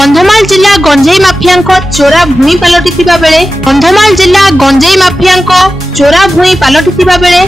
କନ୍ଧମାଳ ଜିଲ୍ଲା ଗଞ୍ଜେଇ ମାଫିଆଙ୍କ ଚୋରା ଭୂଇଁ ପାଲଟିଥିବା ବେଳେ କନ୍ଧମାଳ ଜିଲ୍ଲା ଗଞ୍ଜେଇ ମାଫିଆଙ୍କ ଚୋରା ଭୂଇଁ ପାଲଟିଥିବା ବେଳେ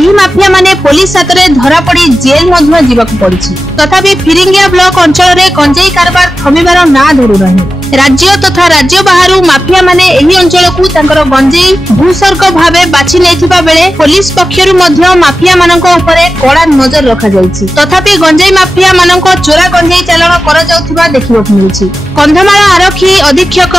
ଏହି ମାଫିଆମାନେ ପୋଲିସ ହାତରେ ଧରାପଡ଼ି ଜେଲ ମଧ୍ୟ ଯିବାକୁ ପଡ଼ିଛି ତଥାପି ଫିରିଙ୍ଗିଆ ବ୍ଲକ ଅଞ୍ଚଳରେ ଗଞ୍ଜେଇ କାରବାର ଥମିବାର ନାଁ ଧରୁନାହିଁ ରାଜ୍ୟ ତଥା ରାଜ୍ୟ ବାହାରୁ ମାଫିଆମାନେ ଏହି ଅଞ୍ଚଳକୁ ତାଙ୍କର ଗଞ୍ଜେଇ ଭୂସ୍ବର୍ଗ ଭାବେ ବାଛି ନେଇଥିବା ବେଳେ ପୋଲିସ ପକ୍ଷରୁ ମଧ୍ୟ ମାଫିଆମାନଙ୍କ ଉପରେ କଡ଼ା ନଜର ରଖାଯାଇଛି ତଥାପି ଗଞ୍ଜେଇ ମାଫିଆମାନଙ୍କ ଚୋରା ଗଞ୍ଜେଇ ଚାଲାଣ କରାଯାଉଥିବା ଦେଖିବାକୁ ମିଳିଛି କନ୍ଧମାଳ ଆରକ୍ଷୀ ଅଧୀକ୍ଷକ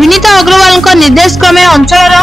ବିନୀତ ଅଗ୍ରୱାଲଙ୍କ ନିର୍ଦ୍ଦେଶ କ୍ରମେ ଅଞ୍ଚଳର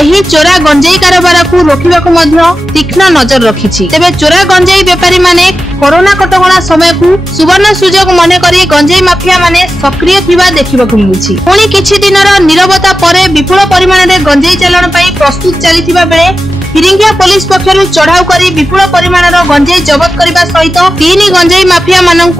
ଏହି ଚୋରା ଗଞ୍ଜେଇ କାରବାରକୁ ରୋକିବାକୁ ମଧ୍ୟ ତୀକ୍ଷ୍ଣ ନଜର ରଖିଛି ତେବେ ଚୋରା ଗଞ୍ଜେଇ ବେପାରୀମାନେ করোনা কটকা সময়কু সুবর্ণ সুযোগ মনে করে গঞ্জেই মাফিয়া মানে সক্রিয় থাকা দেখা মিলুছি পুঁ কিছু দিনর নিরবতা পরে বিপুল পরিমাণে গঞ্জেই চালাণ পাই প্রস্তুত চালি বেড়ে ফিরিঙ্গিয়া পুলিশ পক্ষর চড়াও করে বিপুল পরিমাণের গঞ্জেই জবত করা সহিত তিন গঞ্জেই মাফিয়া মানুষ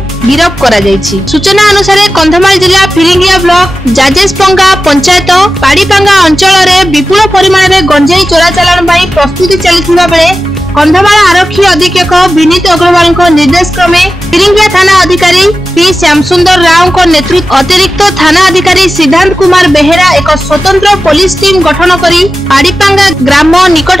গিরফ করা যাই সূচনা অনুসারে কন্ধমাল জেলা ফিরিঙ্গিয়া ব্লক জাজেসপঙ্গা পঞ্চায়েত পাড়িপাঙ্গা অঞ্চলের বিপুল পরিমাণের গঞ্জেই চোরাচালাণ পাই প্রস্তুতি চালিথিবা বেড়ে କନ୍ଧମାଳ ଆରକ୍ଷୀ ଅଧୀକ୍ଷକ ବିନୀତ ଅଗ୍ରୱାଲଙ୍କ ନିର୍ଦ୍ଦେଶ କ୍ରମେ ફિરિંગિયા થાના અધિકારી પી શ્યામસુંદર રાવଙ୍କ ନେତୃତ୍ୱ ଅତିରିକ୍ତ ଥାନା ଅଧିକାରୀ ସିଦ୍ଧାନ୍ତ କୁମାର ବେହେରା ଏକ ସ୍ୱତନ୍ତ୍ର ପୋଲିସ ଟିମ୍ ଗଠନ କରି ଆଡିପାଙ୍ଗା ଗ୍ରାମ ନିକଟ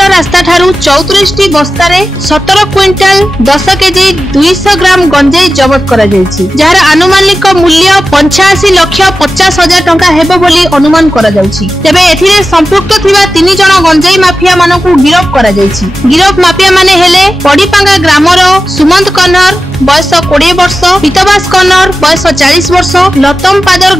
ରାସ୍ତାଠାରୁ ଚଉତିରିଶଟି ବସ୍ତାରେ ସତର କ୍ୱିଣ୍ଟାଲ ଦଶ କେଜି ଦୁଇଶହ ଗ୍ରାମ ଗଞ୍ଜେଇ ଜବତ କରାଯାଇଛି ଯାହାର ଆନୁମାନିକ ମୂଲ୍ୟ ପଞ୍ଚାଅଶୀ ଲକ୍ଷ ପଚାଶ ହଜାର ଟଙ୍କା ହେବ ବୋଲି ଅନୁମାନ କରାଯାଉଛି ତେବେ ଏଥିରେ ସମ୍ପୃକ୍ତ ଥିବା ତିନି ଜଣ ଗଞ୍ଜେଇ ମାଫିଆମାନଙ୍କୁ ଗିରଫ କରାଯାଇଛି ଗିରଫ ମାଫିଆମାନେ ହେଲେ ପଡିପାଙ୍ଗା ଗ୍ରାମର ସୁମନ୍ତ କନ୍ନର ବୟସ କୋଡ଼ିଏ ବର୍ଷ ହିତବାସ କନର ବୟସ ଚାଳିଶ ବର୍ଷ ଲତମପାଦର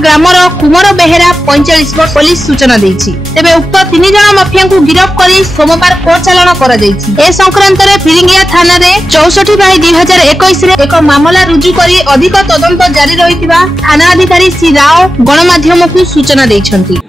ଗ୍ରାମର କୁମର ବେହେରା ପଇଁଚାଳିଶ ବର୍ଷ ପୋଲିସ ସୂଚନା ଦେଇଛି ତେବେ ଉକ୍ତ ତିନି ଜଣ ମଫିଆଙ୍କୁ ଗିରଫ କରି ସୋମବାର କୋର୍ଟ ଚାଲାଣ କରାଯାଇଛି ଏ ସଂକ୍ରାନ୍ତରେ ଫିରିଙ୍ଗିଆ ଥାନାରେ ଚଉଷଠି ବାଇ ଦୁଇ ହଜାର ଏକୋଇଶରେ ଏକ ମାମଲା ରୁଜୁ କରି ଅଧିକ ତଦନ୍ତ ଜାରି ରହିଥିବା ଥାନା ଅଧିକାରୀ ଶ୍ରୀ ରାଓ ଗଣମାଧ୍ୟମକୁ ସୂଚନା ଦେଇଛନ୍ତି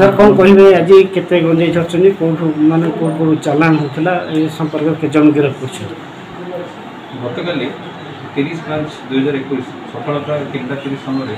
ସାର୍ କ'ଣ କହିବେ ଆଜି କେତେ ଗଞ୍ଜେଇ ଧରିଛନ୍ତି କେଉଁଠୁ ମାନେ କେଉଁ କେଉଁ ଚାଲାଣ ହେଉଥିଲା ଏ ସମ୍ପର୍କରେ କେତେ ଜଣ ଗିରଫ କରିଛନ୍ତି ଗତକାଲି ତିରିଶ ପାଞ୍ଚ ଦୁଇ ହଜାର ଏକୋଇଶ ସଫଳତା କେନ୍ଦ୍ରା ତିରିଶ ସମୟରେ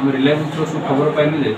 ଆମେ ରିଲାଏନ୍ସ ତରଫରୁ ଖବର ପାଇଲୁ ଯେ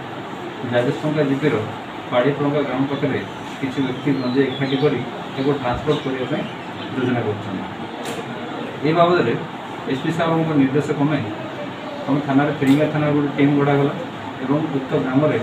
ଯାଜପୁର ଟଙ୍କା ଜିପିର ପାଡ଼ିପଳଙ୍କା ଗ୍ରାମ ପାଖରେ କିଛି ବ୍ୟକ୍ତି ଗଞ୍ଜେଇ ଏକାଠି କରି ତାକୁ ଟ୍ରାନ୍ସପୋର୍ଟ କରିବା ପାଇଁ ଯୋଜନା କରୁଛନ୍ତି ଏ ବାବଦରେ ଏସ୍ପି ସାହେବଙ୍କ ନିର୍ଦ୍ଦେଶ କମାଇ ଆମ ଥାନାରେ ଫିରିଙ୍ଗା ଥାନାରେ ଗୋଟେ ଟିମ୍ ଗଢ଼ାଗଲା ଏବଂ ଉକ୍ତ ଗ୍ରାମରେ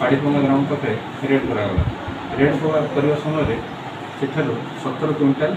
ପାଡ଼ିପଙ୍ଗା ଗ୍ରାମ ପାଖରେ ରେଡ଼୍ କରାଗଲା ରେଡ଼୍ କରିବା ସମୟରେ ସେଠାରୁ ସତର କ୍ୱିଣ୍ଟାଲ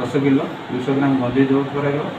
রসগোল্লা দুশো গ্রাম গঞ্জেই জব্দ କରାଗଲା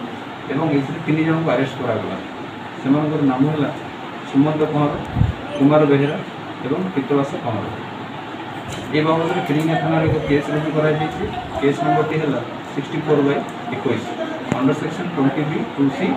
এবং ଏଥିରେ ତିନି ଜଣଙ୍କୁ ଆରେଷ୍ଟ କରାଗଲା ସେମାନଙ୍କର ନାମ ହେଲା ସୁମନ୍ତ କହଁର କୁମାର ବେହେରା ଏବଂ ପିତବାସ କହଁର ଏ ବାବଦରେ ଫିରିଙ୍ଗା ଥାନାରେ ଏକ କେସ୍ ରୁଜୁ କରାଯାଇଛି କେସ୍ ନମ୍ବରଟି ହେଲା ସିକ୍ସଟି ଫୋର୍ ବାଇ ଏକୋଇଶ under section twenty B two C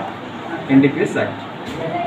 N D P S act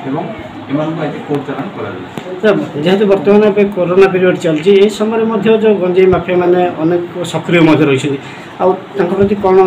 ଏବଂ ଏମାନଙ୍କୁ ଆଜି କୋଚାରଣ କରାଯାଉଛି ଯେହେତୁ ବର୍ତ୍ତମାନ ଏବେ କରୋନା ପିରିୟଡ଼ ଚାଲିଛି ଏହି ସମୟରେ ମଧ୍ୟ ଯେଉଁ ଗଞ୍ଜେଇ ମାଫିଆମାନେ ଅନେକ ସକ୍ରିୟ ମଧ୍ୟ ରହିଛନ୍ତି ଆଉ ତାଙ୍କ ପ୍ରତି କ'ଣ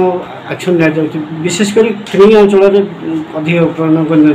ଆକ୍ସନ୍ ନିଆଯାଉଛି ବିଶେଷ କରି ଟ୍ରେନିଂ ଅଞ୍ଚଳରେ ଅଧିକ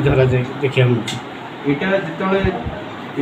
ଧରାଯାଏ ଦେଖିବାକୁ ମିଳୁଛି ଏଇଟା ଯେତେବେଳେ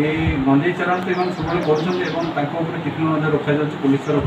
এই গঞ্জেই চালাণ তো এমন সবাই করছেন এবং তাঁর উপরে তীক্ষ্ণ নজর রখা যাচ্ছে পুলিশ তরফ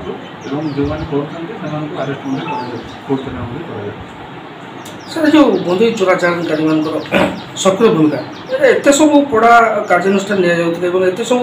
এবং যে করছেন সেମାନଙ୍କୁ আরেস্ট মধ্যে করা যাচ্ছে কোর্ট চালাণ করা যাচ্ছে ସାର୍ ଯେଉଁ ବନ୍ଧୁ ଚୋରାଚାରଣକାରୀମାନଙ୍କର ସକ୍ରିୟ ଭୂମିକା ଏତେ ସବୁ କଡ଼ା କାର୍ଯ୍ୟାନୁଷ୍ଠାନ ନିଆଯାଉଥିଲା ଏବଂ ଏତେ ସବୁ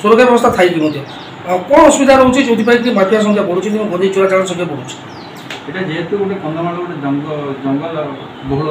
ସୁରକ୍ଷା ବ୍ୟବସ୍ଥା ଥାଇକି ମଧ୍ୟ କ'ଣ ଅସୁବିଧା ରହୁଛି ଯେଉଁଥିପାଇଁ କି ମାଫିଆ ସଂଖ୍ୟା ବଢ଼ୁଛି ଏବଂ ବନ୍ଧୁ ଚୋରାଚାଲାଣ ସଂଖ୍ୟା ବଢ଼ୁଛି এটা যেহেতু গোটে কন্ধমাল গোটে ଜଙ୍ଗଲ জঙ্গল বহুল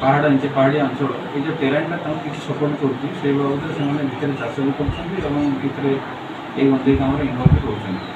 পাহাড় নিচে পাহাড়ি অঞ্চল এই যে টেলেন্টটা তাঁর কিছু সপোর্ট করছি সেই বাবদে সে ভিতরে চাষ বি করছেন এবং ভিতরে এই মধ্যে কামরে ইনভলভ କରୁଛନ୍ତି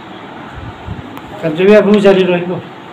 କାର୍ଯ୍ୟ ବି ଆଗକୁ ଜାରି ରହିବ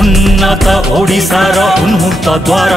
ଉନ୍ନତ ଓଡ଼ିଶାର ଉନ୍ମୁକ୍ତ ଦ୍ୱାର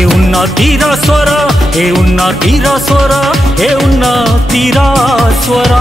ଏ ଉନ୍ନତିର ସ୍ୱର ଏ ଉନ୍ନତିର ସ୍ୱର ଏ ଉନ୍ନତିର ସ୍ୱର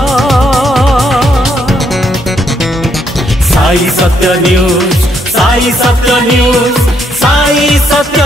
Sai Satya news Sai Satya news Sai Satya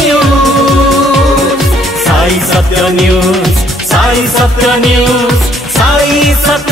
news Sai Satya news Sai Satya news Sai Satya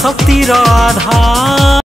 शक्ति र आधार